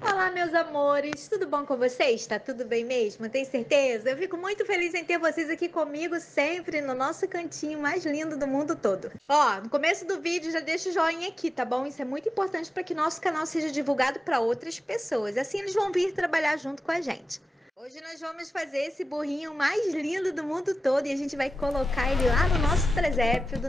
Olá, meus amores, tudo bom com vocês? Tá tudo bem mesmo? Tem certeza? Eu fico muito feliz em ter vocês aqui comigo sempre no nosso cantinho mais lindo do mundo todo. Ó, no começo do vídeo já deixa o joinha aqui, tá bom? Isso é muito importante para que nosso canal seja divulgado para outras pessoas. Assim eles vão vir trabalhar junto com a gente. Hoje nós vamos fazer esse burrinho mais lindo do mundo todo e a gente vai colocar ele lá no nosso presépio do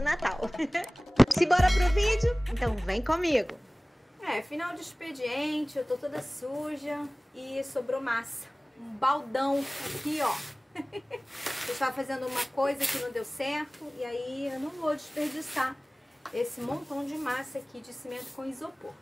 Natal. Simbora pro vídeo? Então vem comigo! É, final de expediente, eu tô toda suja e sobrou massa. Um baldão aqui, ó. eu estava fazendo uma coisa que não deu certo e aí eu não vou desperdiçar esse montão de massa aqui de cimento com isopor.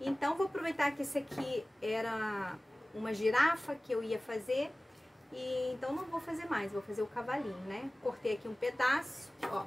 Então, vou aproveitar que esse aqui era uma girafa que eu ia fazer e então não vou fazer mais, vou fazer o cavalinho, né? Cortei aqui um pedaço, ó,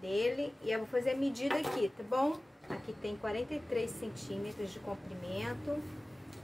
dele e eu vou fazer a medida aqui, tá bom? Aqui tem 43 centímetros de comprimento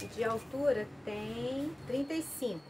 e de altura tem 35,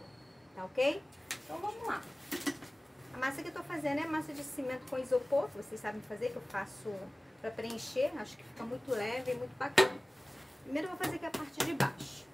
tá ok? Então vamos lá. A massa que eu tô fazendo é massa de cimento com isopor, vocês sabem fazer, que eu faço pra preencher. Acho que fica muito leve e muito bacana. Primeiro eu vou fazer aqui a parte de baixo.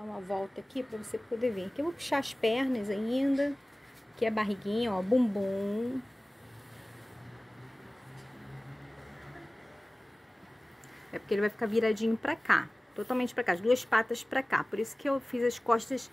Dar uma volta aqui para você poder ver. Aqui eu vou puxar as pernas ainda. Aqui a barriguinha, ó, bumbum. É porque ele vai ficar viradinho pra cá. Totalmente pra cá, as duas patas pra cá. Por isso que eu fiz as costas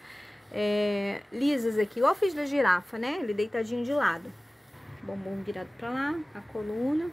é, lisas aqui. Igual eu fiz da girafa, né? Ele deitadinho de lado. Bumbum virado pra lá, a coluna.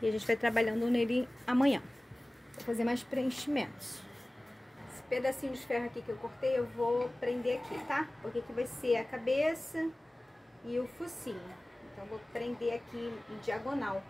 E a gente vai trabalhando nele amanhã. Vou fazer mais preenchimentos pedacinho de ferro aqui que eu cortei, eu vou prender aqui, tá? Porque aqui vai ser a cabeça e o focinho. Então, vou prender aqui em diagonal.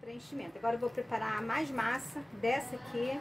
Preenchimento. Agora eu vou preparar mais massa dessa aqui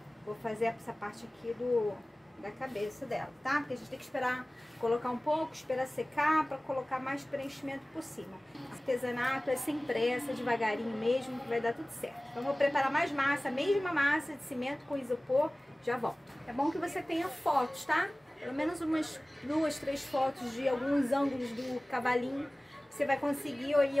Vou fazer essa parte aqui do, da cabeça dela, tá? Porque a gente tem que esperar colocar um pouco, esperar secar para colocar mais preenchimento por cima. Artesanato é sem pressa, devagarinho mesmo, que vai dar tudo certo. Então, vou preparar mais massa, a mesma massa de cimento com isopor, já volto. É bom que você tenha fotos, tá? Pelo menos umas duas, três fotos de alguns ângulos do cavalinho, você vai conseguir ir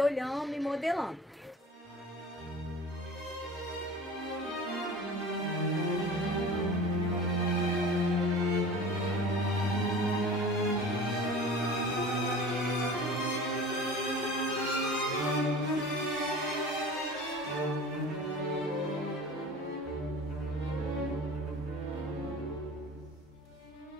olhando e modelando.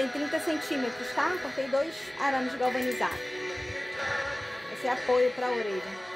Tem 30 centímetros, tá? Cortei dois arames galvanizados. Esse é apoio para a orelha.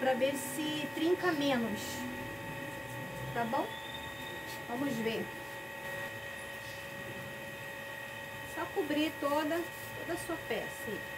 Para ver se trinca menos. Tá bom? Vamos ver. Só cobrir toda, toda a sua peça aí.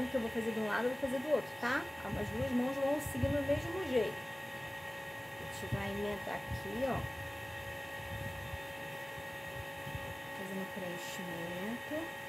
Que eu vou fazer de um lado, eu vou fazer do outro, tá? As duas mãos vão seguir no mesmo jeito. A gente vai emendar aqui, ó. Fazendo preenchimento.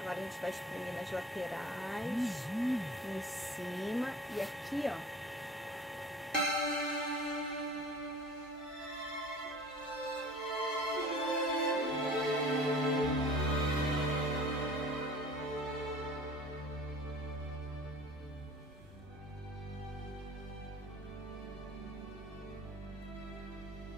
Agora a gente vai exprimir nas laterais, uhum. em cima e aqui, ó.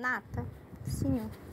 Nata, assim, ó.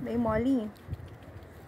Bem molinho.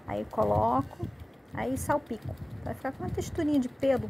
Aí coloco, aí salpico. Vai ficar com uma texturinha de pelo.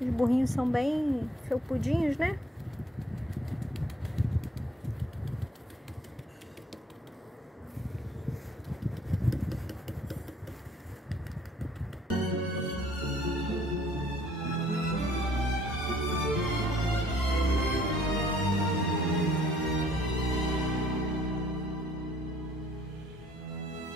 Os burrinhos são bem felpudinhos, né?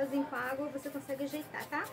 Aqui o pincelzinho com água você consegue ajeitar, tá?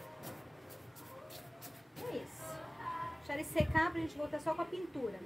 É isso. Deixar ele secar pra gente voltar só com a pintura.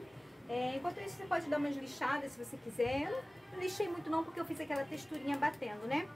É, enquanto isso, você pode dar umas lixadas se você quiser. Eu não lixei muito não, porque eu fiz aquela texturinha batendo, né?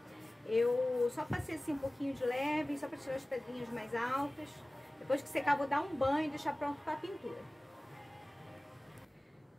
Eu só passei assim um pouquinho de leve, só pra tirar as pedrinhas mais altas. Depois que secar, vou dar um banho e deixar pronto pra pintura.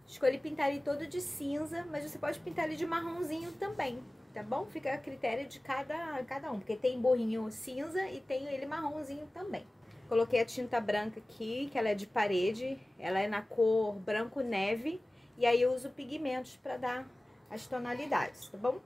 Escolhi pintar ele todo de cinza, mas você pode pintar ele de marronzinho também, tá bom? Fica a critério de cada, cada um, porque tem borrinho cinza e tem ele marronzinho também. Coloquei a tinta branca aqui, que ela é de parede, ela é na cor branco neve, e aí eu uso pigmentos para dar as tonalidades, tá bom?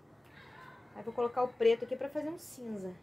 Aí vou colocar o preto aqui para fazer um cinza.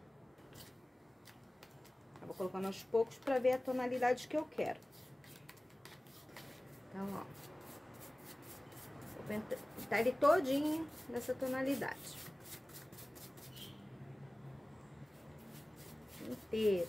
Eu vou colocando aos poucos para ver a tonalidade que eu quero. Então, ó pintar ele todinho nessa tonalidade. Inteiro.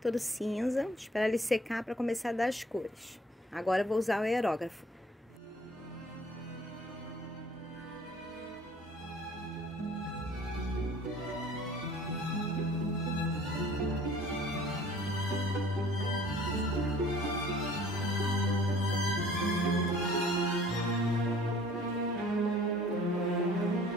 Todo cinza. Esperar ele secar para começar a dar as cores. Agora eu vou usar o aerógrafo.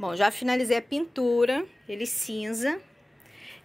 Bom, já finalizei a pintura, ele cinza.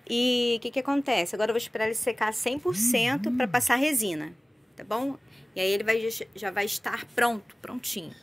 E o que que acontece? Agora eu vou esperar ele secar 100% para passar resina, tá bom? E aí ele vai, já vai estar pronto, prontinho.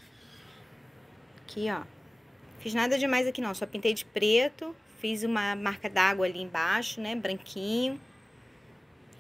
Aqui, ó. Fiz nada demais aqui não, só pintei de preto, fiz uma marca d'água ali embaixo, né, branquinho.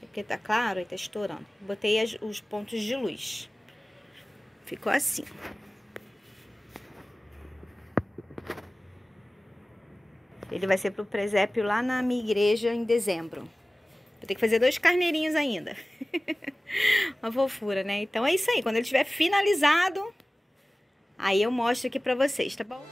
Porque tá claro, aí tá estourando. Botei as, os pontos de luz. Ficou assim. Ele vai ser pro presépio lá na minha igreja em dezembro. Vou ter que fazer dois carneirinhos ainda. Uma fofura, né? Então é isso aí. Quando ele estiver finalizado, aí eu mostro aqui pra vocês, tá bom?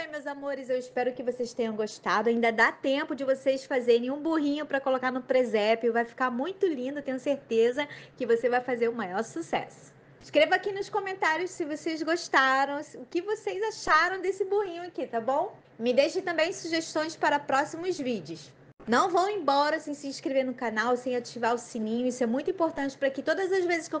Meus amores. Eu espero que vocês tenham gostado. Ainda dá tempo de vocês fazerem um burrinho para colocar no presépio. Vai ficar muito lindo. Tenho certeza que você vai fazer o maior sucesso. Escreva aqui nos comentários se vocês gostaram, o que vocês acharam desse burrinho aqui, tá bom? Me deixe também sugestões para próximos vídeos. Não vão embora sem se inscrever no canal, sem ativar o sininho. Isso é muito importante para que todas as vezes que eu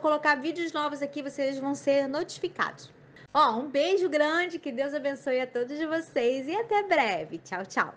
colocar vídeos novos aqui, vocês vão ser notificados. Ó, um beijo grande, que Deus abençoe a todos vocês e até breve. Tchau, tchau.